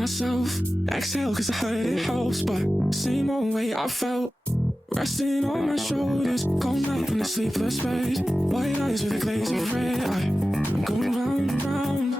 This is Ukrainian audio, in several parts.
myself. Exhale, cause I heard it helps, but same old way I felt. Resting on my shoulders, cold night in a sleepless bed. White eyes with a glaze of red. I, I'm going round and round.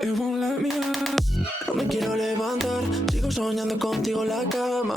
It won't let me out. No me quiero levantar, sigo soñando contigo la cama.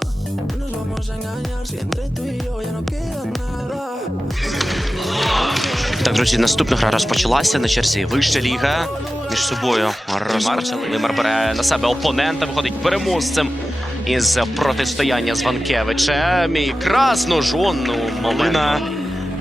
A engañar si entre tú y yo ya no queda nada. Так, друзі, наступна гра розпочалася на черзі вища ліга. Між собою розпочали. Лимар бере на себе опонента, виходить переможцем із протистояння з Ванкевичем. І красно-жонну малина.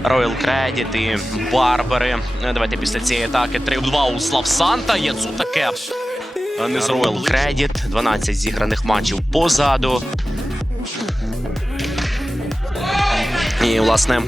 Royal Credit і Барбери. Давайте після цієї атаки 3 в 2 у Слав Санта. Яцута Кеп. Е, Не з Royal Credit. 12 зіграних матчів позаду. І, власне,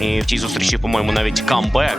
і в тій зустрічі, по-моєму, навіть камбек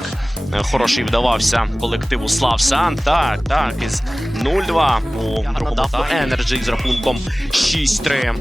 е, хороший вдавався колективу Слав Сан. Так, так, із 0-2 у другому. Енерджі з рахунком 6-3.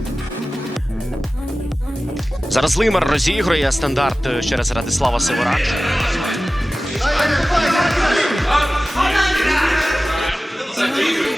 Зараз Лимар розігрує стандарт через Радислава Севера.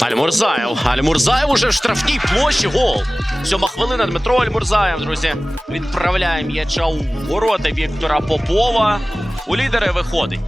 Альмурзаєв. Альмурзаєв уже в штрафній площі. Гол. Сьома хвилина. Дмитро Альмурзаєв, друзі. Відправляє м'яча у ворота Віктора Попова. У лідери виходить.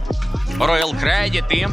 Роял Кредіт і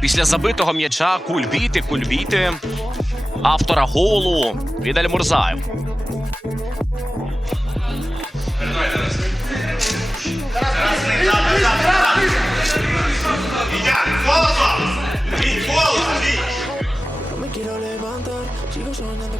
після забитого м'яча кульбіти, кульбіти автора голу від Альмурзаєв. No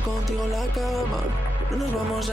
contigo en la cama. No nos.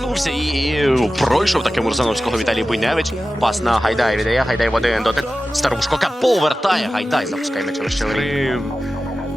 Вернувся і, пройшов таки Мурзановського Віталій Буйневич. Пас на Гайдай віддає. Гайдай в один дотик. Старушко Кап повертає. Гайдай запускає м'яч линії.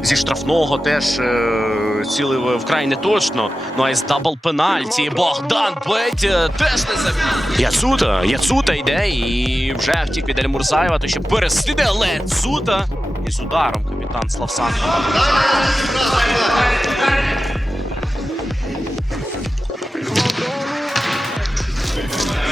Зі штрафного теж е, цілив вкрай не точно. Ну а із дабл пенальті Богдан Петь е, теж не забив. Яцута, Яцута йде і вже втік від Ельмурзаєва, то ще переслідує, але Яцута із ударом капітан Славсан.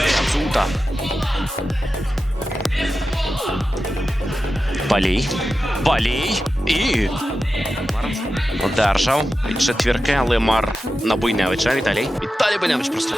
Яцута. Балій. Балій. І. Одержав від четвірки Лимар на Буйневича. Віталій. Віталій Буйневич просто.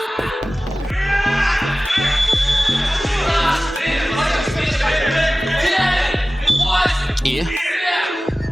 І.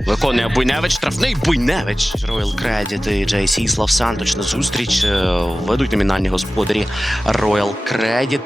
Виконує Буйневич, штрафний Буйневич. Royal Credit і JC Славсан точно зустріч. е, Ведуть номінальні господарі Royal Credit.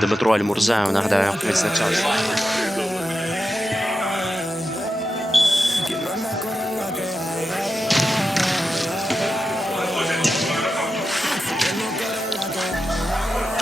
Дмитро Альмурзаєв, нагадаю, відзначався.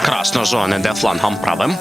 Красно-жон іде флангом правим.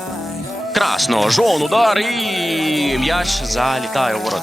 Красно-жон удар і м'яч залітає у ворот.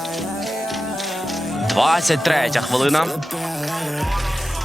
23 хвилина.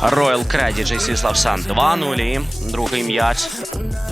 Royal Credit JC Славсан 2-0. Другий м'яч.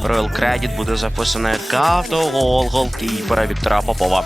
Royal Credit буде записаний як автогол голкіпера Віктора Попова.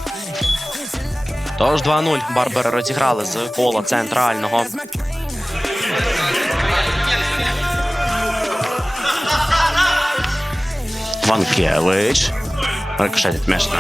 Тож 2-0. Барбери розіграли з кола центрального. Ванкевич. Рикошетить м'яч на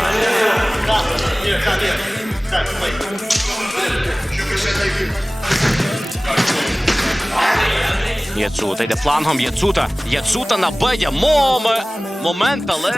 Яцута йде флангом. Яцута. Яцута на бедя. Моме. Момент, але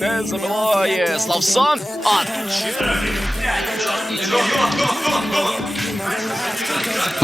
не забиває. Славсон. А.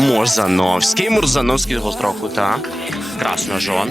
Мурзановський. Мурзановський з гострого кута. Красножон.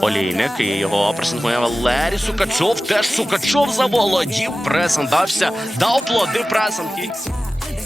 Олійник і його пресингує Валерій Сукачов. Теж Сукачов заволодів. Пресом дався. Дав плоди пресом. І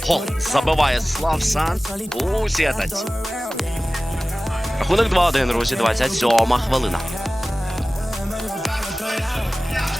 Гол забиває Слав Сан у сітець. Рахунок 2-1, друзі, 27 хвилина.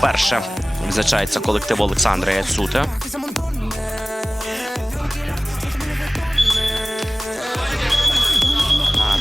Перше відзначається колектив Олександра Яцута.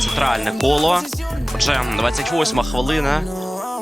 Центральне коло. Отже, 28 хвилина.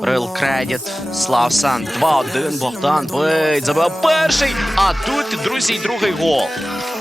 Real Credit, Славсан 2-1, Богдан Бейт забивав перший. А тут, друзі, другий гол.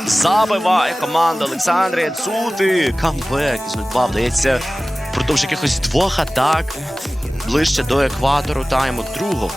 Забиває команда Олександра Яцути. Камбек із 0-2 вдається впродовж якихось двох атак ближче до екватору тайму другого.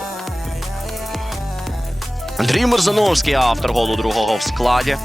Андрій Мирзановський, автор голу другого в складі.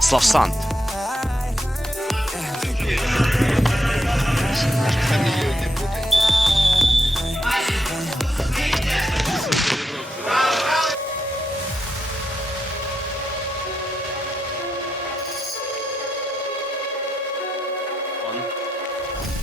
Славсант.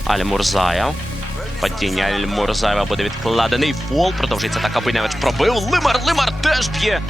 Аль Мурзаєв. Падіння Аль Мурзаєва буде відкладений. Фол. Продовжується атака Буйневич пробив. Лимар, Лимар теж б'є.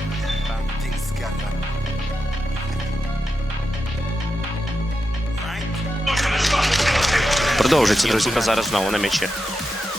Продовжується, друзі. Зараз знову на м'ячі.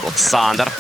Олександр.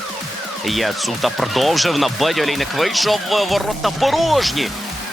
Яцута продовжив. На беді олійник вийшов. Ворота порожні.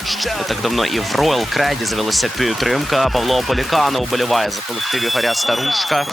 Не так давно і в Royal Креді з'явилася підтримка. Павло Поліканов уболіває за колектив Ігоря Старушка.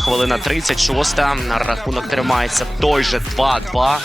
Хвилина 36. Рахунок тримається той же 2-2.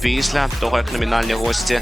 Після того, як номінальні гості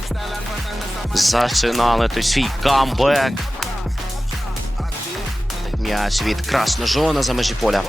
зачинали той свій камбек. М'яч від Красножона за межі поля.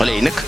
Олейник.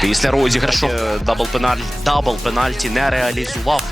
Після розіграшу дабл пенальті, дабл пенальті не реалізував.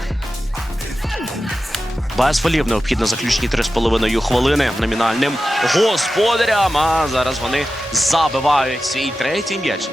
Без фолів необхідно заключні 3,5 хвилини номінальним господарям. А зараз вони забивають свій третій м'яч.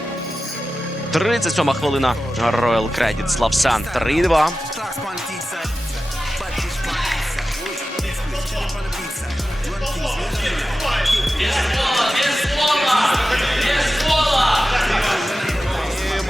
37 хвилина. Royal Credit Славсан 3-2.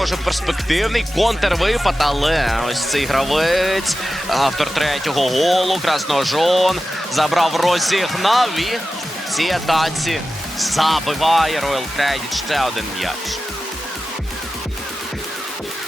Може перспективний контрвипад, але ось цей гравець, автор третього голу, Красножон, забрав розігнав і в цій атаці забиває Royal Credit ще один м'яч.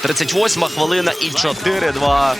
38 хвилина і 4-2.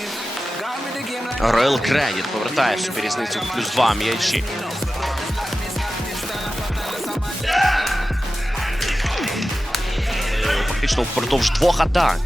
Royal Credit повертає собі різницю плюс 2 м'ячі. Фактично впродовж двох атак.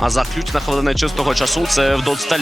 А заключна хвилина чистого часу це вдосталь,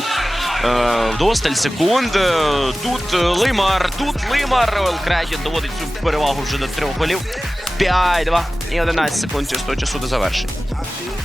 е, вдосталь секунд. Е, Тут е, Лимар, тут Лимар. Елкредін доводить цю перевагу вже до трьох голів. 5-2 і 11 секунд чистого часу до завершення.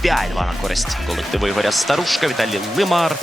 5-2 на користь колективу Ігоря Старушка. Віталій Лимар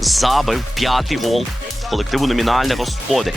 забив п'ятий гол колективу номінальних господарів.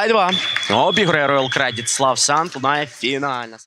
П'ять-два. Обіграє Royal Credit Слав Сант. Лунає фінальна.